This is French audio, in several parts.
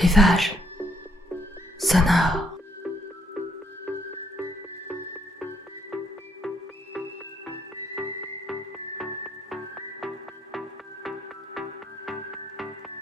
Rivage sonore.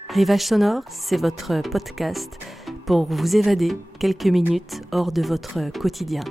Rivage sonore, c'est votre podcast pour vous évader quelques minutes hors de votre quotidien.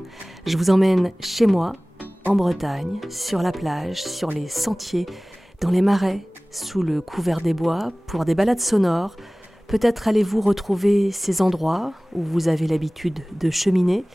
Je vous emmène chez moi, en Bretagne, sur la plage, sur les sentiers, dans les marais, sous le couvert des bois, pour des balades sonores. Peut-être allez-vous retrouver ces endroits où vous avez l'habitude de cheminer.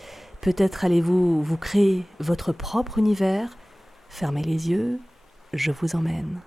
Peut-être allez-vous vous créer votre propre univers. Fermez les yeux, je vous emmène.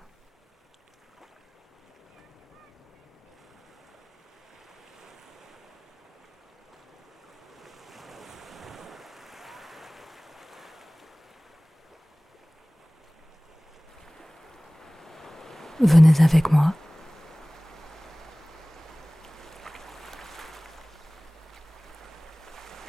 Venez avec moi.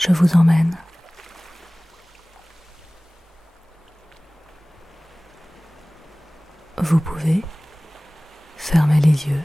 Je vous emmène. Vous pouvez fermer les yeux.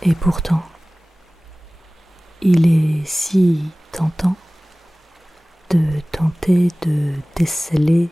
Et pourtant, il est si tentant de tenter de déceler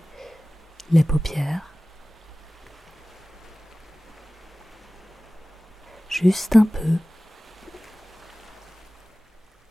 les paupières. Juste un peu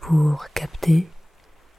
pour capter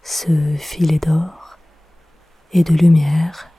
ce filet d'or et de lumière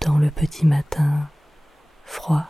dans le petit matin froid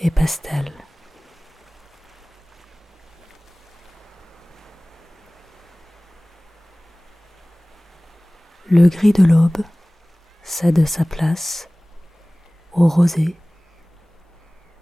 et pastel. Le gris de l'aube cède sa place au rosé,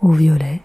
au violet,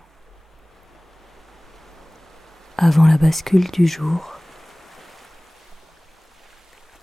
avant la bascule du jour,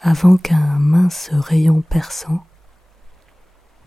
avant qu'un mince rayon perçant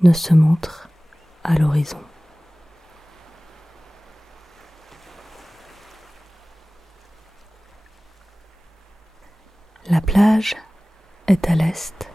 ne se montre à l'horizon. La plage est à l'est.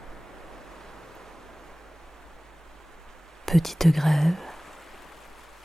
Petite grève,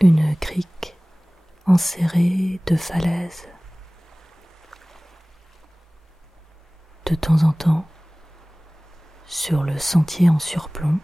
une crique enserrée de falaises. De temps en temps, sur le sentier en surplomb,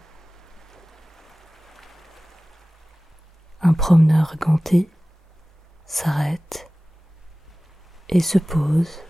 un promeneur ganté s'arrête et se pose.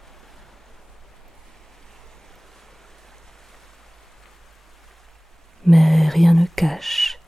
Mais rien ne cache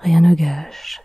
rien ne gâche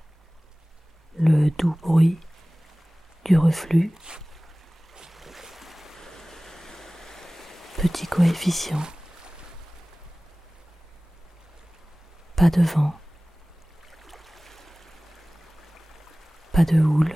le doux bruit du reflux. Petit coefficient. Pas de vent. Pas de houle.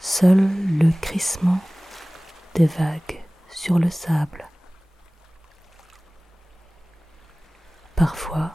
Seul le crissement des vagues sur le sable. parfois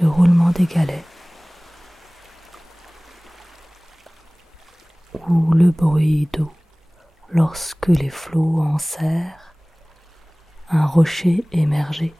le roulement des galets le bruit d'eau lorsque les flots enserrent un rocher émergé.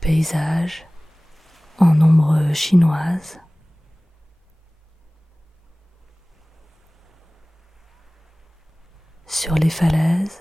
Paysage en ombre chinoise Sur les falaises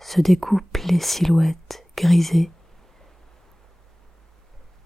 se découpent les silhouettes grisées,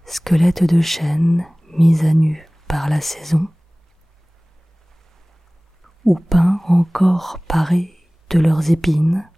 squelettes de chêne mis à nu par la saison, ou peints encore parés de leurs épines,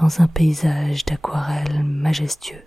dans un paysage d'aquarelle majestueux.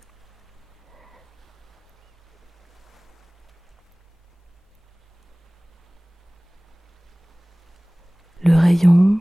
Le rayon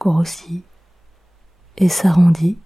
grossit et s'arrondit.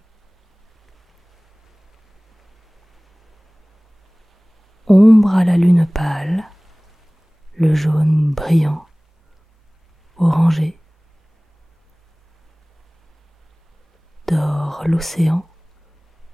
Ombre à la lune pâle, le jaune brillant, orangé, dort l'océan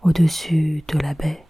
au-dessus de la baie.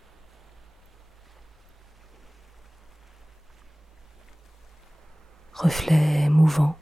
reflets mouvants,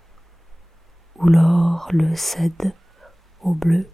où l'or le cède au bleu,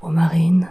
aux marines,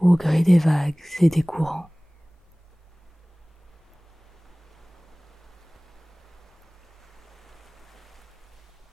au gré des vagues et des courants.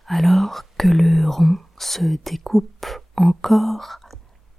Alors que le rond se découpe encore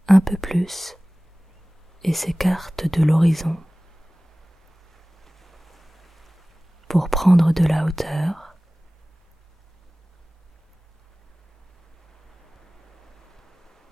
un peu plus et s'écarte de l'horizon pour prendre de la hauteur.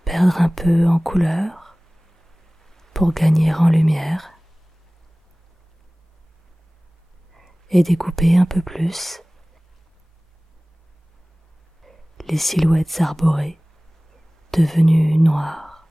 Perdre un peu en couleur pour gagner en lumière et découper un peu plus les silhouettes arborées devenues noires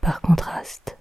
par contraste.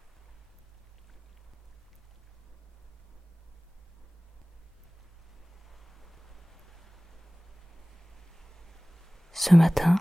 Ce matin,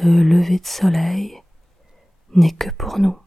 ce lever de soleil n'est que pour nous.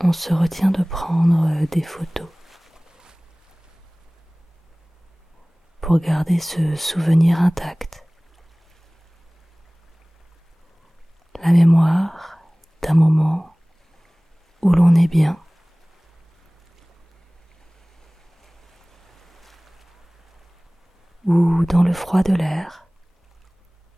On se retient de prendre des photos pour garder ce souvenir intact. La mémoire d'un moment où l'on est bien. Ou dans le froid de l'air.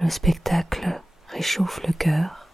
Le spectacle réchauffe le cœur.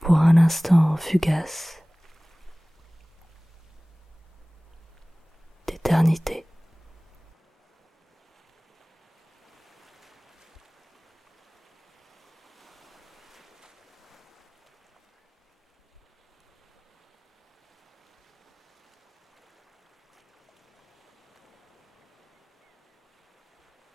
Pour un instant fugace d'éternité.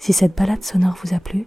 Si cette balade sonore vous a plu,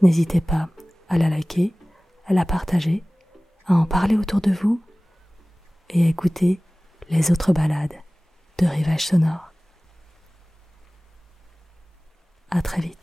n'hésitez pas à la liker, à la partager, à en parler autour de vous et à écouter les autres balades de Rivage Sonore. À très vite.